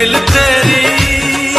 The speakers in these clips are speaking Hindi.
दिल तेरी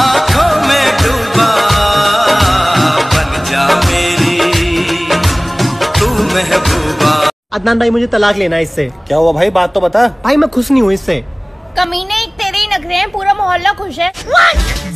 आँखों में डूबा बन जा मेरी तू महबूबा। अदनान भाई मुझे तलाक लेना है इससे। क्या हुआ भाई? बात तो बता। भाई मैं खुश नहीं हूँ इससे। कमीने एक तेरे ही नखरे हैं पूरा मोहल्ला खुश है।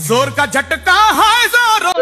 ज़ोर का झटका है ज़ोर।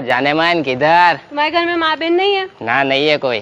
जाने मन किधर तुम्हारे घर में माँ बहन नहीं है? ना नहीं है कोई।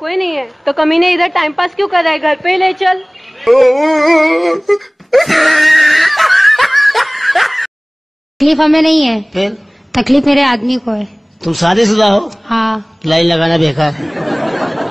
कोई नहीं है? तो कमीने इधर टाइम पास क्यों कर रहा है? घर पे ही ले चल। तकलीफ़ हमें नहीं है। फिर? तकलीफ़ मेरे आदमी को है। तुम शादीशुदा हो? हाँ। लाइन लगाना बेकार।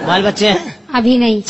बाल बच्चे हैं? अभी नहीं।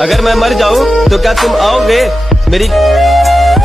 अगर मैं मर जाऊँ तो क्या तुम आओगे? मेरी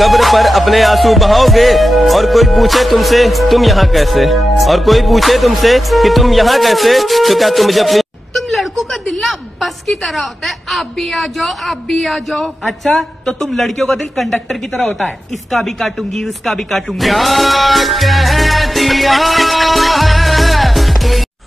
कब्र पर अपने आँसू बहाओगे और कोई पूछे तुमसे तुम यहाँ कैसे? और कोई पूछे तुमसे कि तुम यहाँ कैसे? तो क्या तुम मुझे अपनी तुम लड़कों का दिल ना बस की तरह होता है। आप भी आ जाओ आप भी आ जाओ। अच्छा तो तुम लड़कियों का दिल कंडक्टर की तरह होता है। इसका भी काटूँगी उसका भी काटूँगी।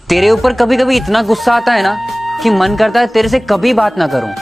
तेरे ऊपर कभी कभी इतना गुस्सा आता है ना कि मन करता है तेरे से कभी बात ना करूँ।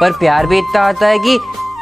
पर प्यार भी इतना आता है कि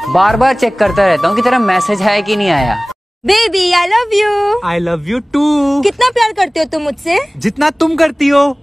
बार बार चेक करता रहता हूँ कि तेरा मैसेज है कि नहीं आया। Baby I love you I love you too कितना प्यार करते हो तुम मुझसे? जितना तुम करती हो।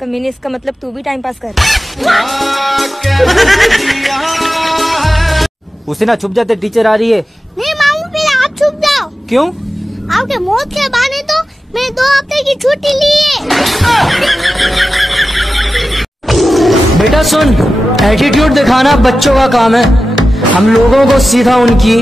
कमीने इसका मतलब तू भी टाइम पास कर। उसे ना छुप जाते टीचर आ रही है। नहीं मामू फिर आप छुप जाओ। क्यों? आपके मौत के बहाने तो मैं दो हफ़्ते की छुट्टी ली है। बेटा सुन एटीट्यूड दिखाना बच्चों का काम है। हम लोगों को सीधा उनकी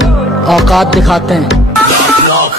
औकात दिखाते हैं।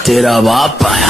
तेरा बाप आया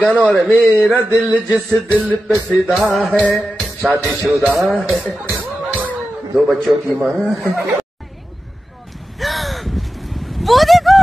गाना और मेरा दिल जिस दिल पे सीधा है शादीशुदा है दो बच्चों की माँ है। वो देखो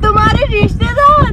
तुम्हारे रिश्तेदार।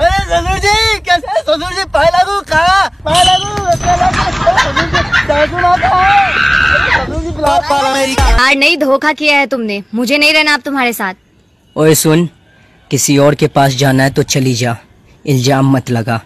अरे ससुर जी कैसे ससुर जी पाए लागू कहा? पाए लागू यार नहीं धोखा किया है तुमने। मुझे नहीं रहना आप तुम्हारे साथ। ओए सुन किसी और के पास जाना है तो चली जा। इल्ज़ाम मत लगा।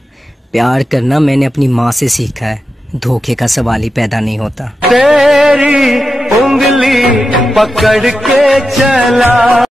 प्यार करना मैंने अपनी माँ से सीखा है। धोखे का सवाल ही पैदा नहीं होता। तेरी उंगली पकड़ के चला।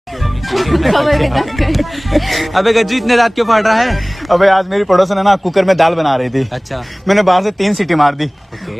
अबे गज्जू इतने रात क्यों फाड़ रहा है? अबे आज मेरी पड़ोसन है ना कुकर में दाल बना रही थी। अच्छा। मैंने बाहर से तीन सीटी मार दी।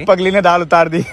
पगली ने दाल उतार दी।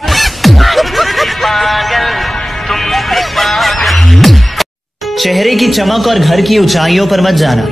चेहरे की चमक और घर की ऊंचाइयों पर मत जाना।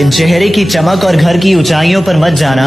इन चेहरे की चमक और घर की ऊंचाइयों पर मत जाना।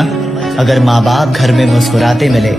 अगर माँ बाप घर में मुस्कुराते मिले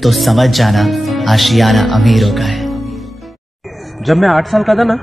तो समझ जाना आशियाना अमीरों का है। जब मैं आठ साल का था ना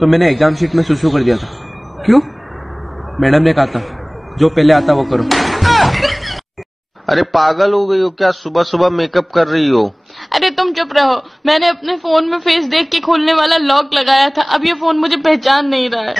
तो मैंने एग्ज़ाम शीट में सुसु कर दिया था। क्यों? मैडम ने कहा था जो पहले आता वो करो। अरे पागल हो गई हो क्या सुबह सुबह मेकअप कर रही हो? अरे तुम चुप रहो मैंने अपने फ़ोन में फेस देख के खोलने वाला लॉक लगाया था अब ये फ़ोन मुझे पहचान नहीं रहा है।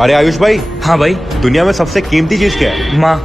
अरे आयुष भाई हाँ भाई। दुनिया में सबसे कीमती चीज़ क्या है? माँ।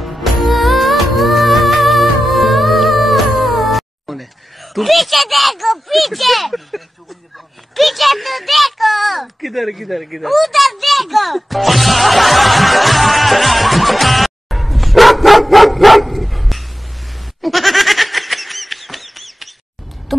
पीछे देखो पीछे। पीछे तो देखो। किधर किधर किधर? उधर देखो।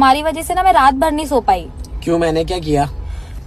तुम्हारी वजह से ना मैं रात भर नहीं सो पाई। क्यों मैंने क्या किया?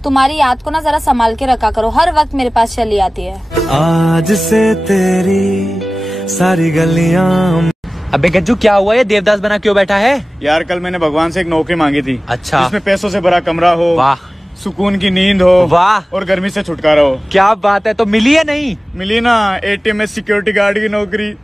तुम्हारी याद को ना जरा संभाल के रखा करो। हर वक्त मेरे पास चली आती है। आज से तेरी सारी गलियाँ अबे गज्जू क्या हुआ? ये देवदास बना क्यों बैठा है? यार कल मैंने भगवान से एक नौकरी मांगी थी। अच्छा। जिसमें पैसों से भरा कमरा हो वाह। सुकून की नींद हो वाह। और गर्मी से छुटकारा हो। क्या बात है तो मिली है नहीं? मिली ना एटीएम में सिक्योरिटी गार्ड की नौकरी।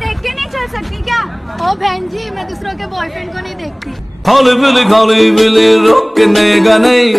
देख के नहीं चल सकती क्या ओ बहन जी मैं दूसरों के बॉयफ्रेंड को नहीं देखती। हौली बिली हौली बिली रोकनेगा नहीं।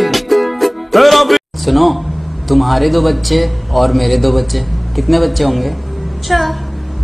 तेरा भी सुनो तुम्हारे दो बच्चे और मेरे दो बच्चे। कितने बच्चे होंगे?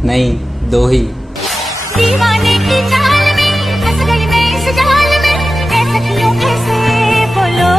नहीं दो ही। दीवाने की चाल में फंस गई मैं इस जाल में ऐसा क्यों कैसे बोलो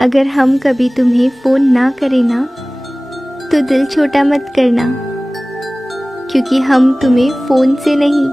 अगर हम कभी तुम्हें फ़ोन ना करें ना तो दिल छोटा मत करना क्योंकि हम तुम्हें फ़ोन से नहीं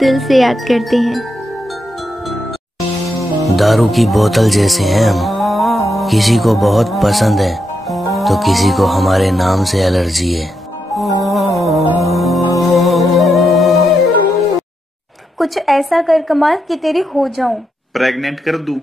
दिल से याद करते हैं। दारू की बोतल जैसे हैं हम। किसी को बहुत पसंद है तो किसी को हमारे नाम से एलर्जी है। कुछ ऐसा कर कमाल कि तेरी हो जाऊँ। प्रेग्नेंट कर दूँ।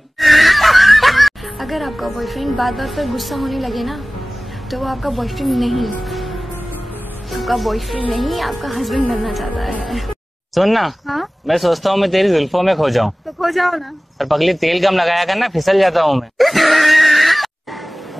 अगर आपका बॉयफ्रेंड बार बार पर गुस्सा होने लगे ना तो वो आपका बॉयफ्रेंड नहीं आपका बॉयफ्रेंड नहीं आपका हस्बैंड बनना चाहता है। सुन ना। हाँ? मैं सोचता हूँ मैं तेरी जुल्फों में खो जाऊँ। तो खो जाओ ना। और पगली तेल कम लगाया करना फिसल जाता हूँ मैं।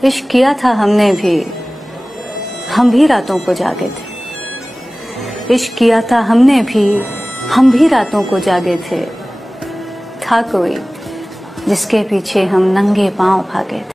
इश्क किया था हमने भी। हम भी रातों को जागे थे। इश्क किया था हमने भी हम भी रातों को जागे थे। था कोई जिसके पीछे हम नंगे पाँव भागे थे।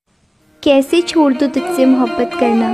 कैसे छोड़ दूँ तुझसे मोहब्बत करना?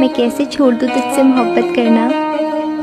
मैं कैसे छोड़ दूँ तुझसे मोहब्बत करना?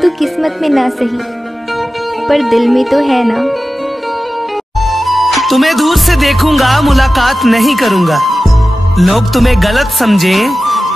तू किस्मत में ना सही पर दिल में तो है ना। तुम्हें दूर से देखूँगा मुलाकात नहीं करूँगा। लोग तुम्हें गलत समझे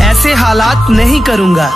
ऐसे हालात नहीं करूँगा।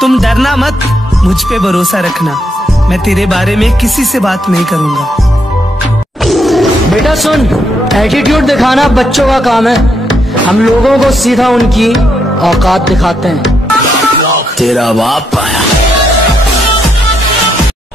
तुम डरना मत मुझ पे भरोसा रखना। मैं तेरे बारे में किसी से बात नहीं करूँगा। बेटा सुन एटीट्यूड दिखाना बच्चों का काम है। हम लोगों को सीधा उनकी औकात दिखाते हैं। तेरा बाप आया।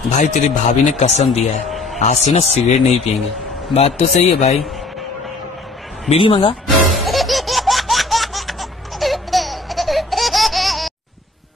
भाई तेरी भाभी ने कसम दिया है। आज से ना सिगरेट नहीं पियेंगे। बात तो सही है भाई। बीड़ी मंगा।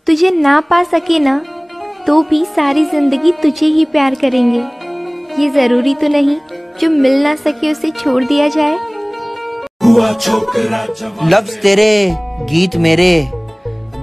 तुझे ना पा सके ना तो भी सारी ज़िंदगी तुझे ही प्यार करेंगे। ये ज़रूरी तो नहीं जो मिल ना सके उसे छोड़ दिया जाए। लफ्ज तेरे गीत मेरे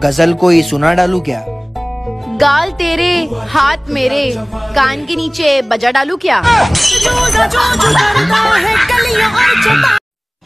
गज़ल कोई सुना डालू क्या? गाल तेरे हाथ मेरे। कान के नीचे बजा डालू क्या?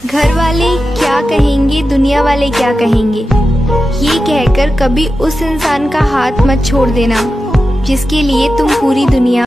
घर वाले क्या कहेंगे दुनिया वाले क्या कहेंगे? ये कहकर कभी उस इंसान का हाथ मत छोड़ देना जिसके लिए तुम पूरी दुनिया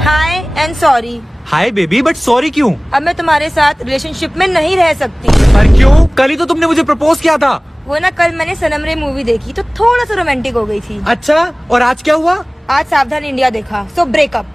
hi and sorry hi baby but sorry क्यों? अब मैं तुम्हारे साथ रिलेशनशिप में नहीं रह सकती। पर क्यों? कल ही तो तुमने मुझे प्रपोज किया था। वो ना कल मैंने सनम रे मूवी देखी तो थोड़ा सा रोमांटिक हो गई थी। अच्छा और आज क्या हुआ? आज सावधान इंडिया देखा सो ब्रेकअप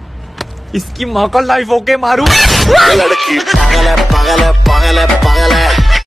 इसकी माँ का लाइफ ओके मारू? लड़की पागल है पागल है पागल है पागल है।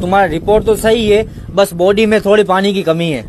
तुम्हारा रिपोर्ट तो सही है बस बॉडी में थोड़ी पानी की कमी है।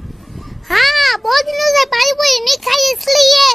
हाँ बहुत दिनों से पानी पूरी नहीं खाई इसलिए।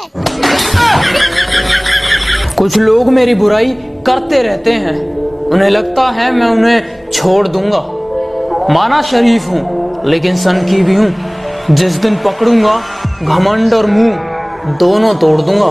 कुछ लोग मेरी बुराई करते रहते हैं। उन्हें लगता है मैं उन्हें छोड़ दूँगा। माना शरीफ हूँ लेकिन सन की भी हूँ। जिस दिन पकड़ूँगा घमंड और मुँह दोनों तोड़ दूँगा।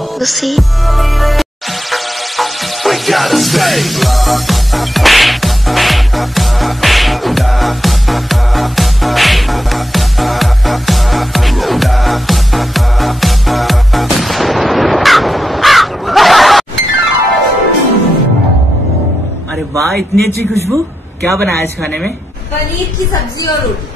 अरे वाह इतनी अच्छी खुशबू। क्या बनाया इस खाने में? पनीर की सब्ज़ी और रोटी।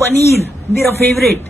पनीर मेरा फेवरेट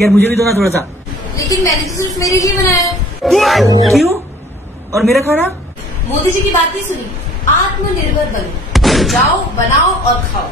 यार मुझे भी दो ना थोड़ा सा। लेकिन मैंने तो सिर्फ़ मेरे लिए बनाया क्यों? और मेरा खाना? मोदी जी की बात नहीं सुनी आत्मनिर्भर बनो। जाओ बनाओ और खाओ।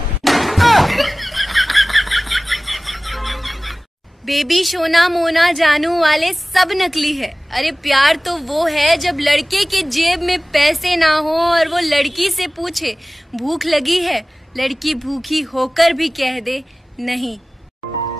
बेबी सोना मोना जानू वाले सब नकली है। अरे प्यार तो वो है जब लड़के के जेब में पैसे ना हो और वो लड़की से पूछे भूख लगी है? लड़की भूखी होकर भी कह दे नहीं।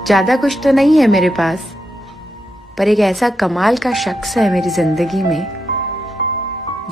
ज़्यादा कुछ तो नहीं है मेरे पास पर एक ऐसा कमाल का शख्स है मेरी ज़िंदगी में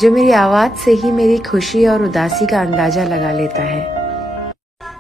जो मेरी आवाज़ से ही मेरी खुशी और उदासी का अंदाज़ा लगा लेता है।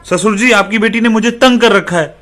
ससुर जी आपकी बेटी ने मुझे तंग कर रखा है।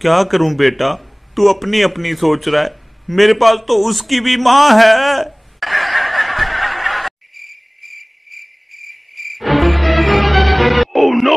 क्या करूँ बेटा? तू अपनी अपनी सोच रहा है। मेरे पास तो उसकी भी माँ है। No.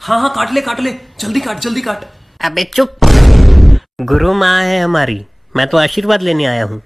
हाँ हाँ काट ले काट ले। जल्दी काट जल्दी काट। अबे चुप। गुरु माँ है हमारी। मैं तो आशीर्वाद लेने आया हूँ।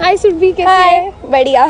हाय सुरभि कैसे है? बढ़िया।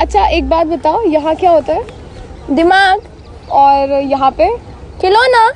अच्छा एक बात बताओ यहाँ क्या होता है? दिमाग। और यहाँ पे? खिलौना।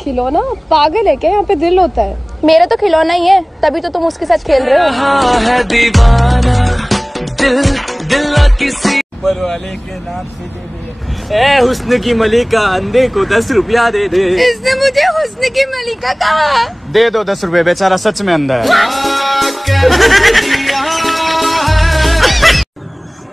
खिलौना? पागल है क्या? यहाँ पे दिल होता है। मेरा तो खिलौना ही है तभी तो तुम उसके साथ खेल रहे हो। है दीवाना दिल दिल किसी ऊपर वाले के नाम से दे दे। ए हुस्न की मलिका अंधे को दस रुपया दे दे। इसने मुझे हुस्न की मलिका कहा। दे दो दस रुपए बेचारा सच में अंधा है।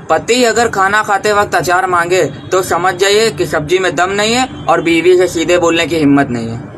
पति अगर खाना खाते वक्त अचार मांगे तो समझ जाइए कि सब्ज़ी में दम नहीं है और बीवी से सीधे बोलने की हिम्मत नहीं है।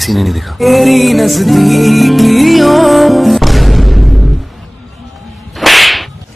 किसी ने नहीं देखा। तेरी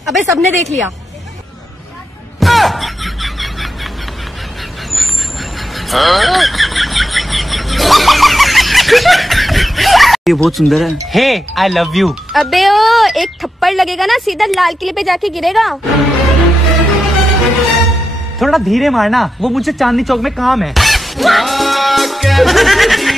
अबे सबने देख लिया। ये बहुत सुंदर है। हे आई लव यू अबे ओ एक थप्पड़ लगेगा ना सीधा लाल किले पे जाके गिरेगा। थोड़ा धीरे मारना वो मुझे चांदनी चौक में काम है। क्या?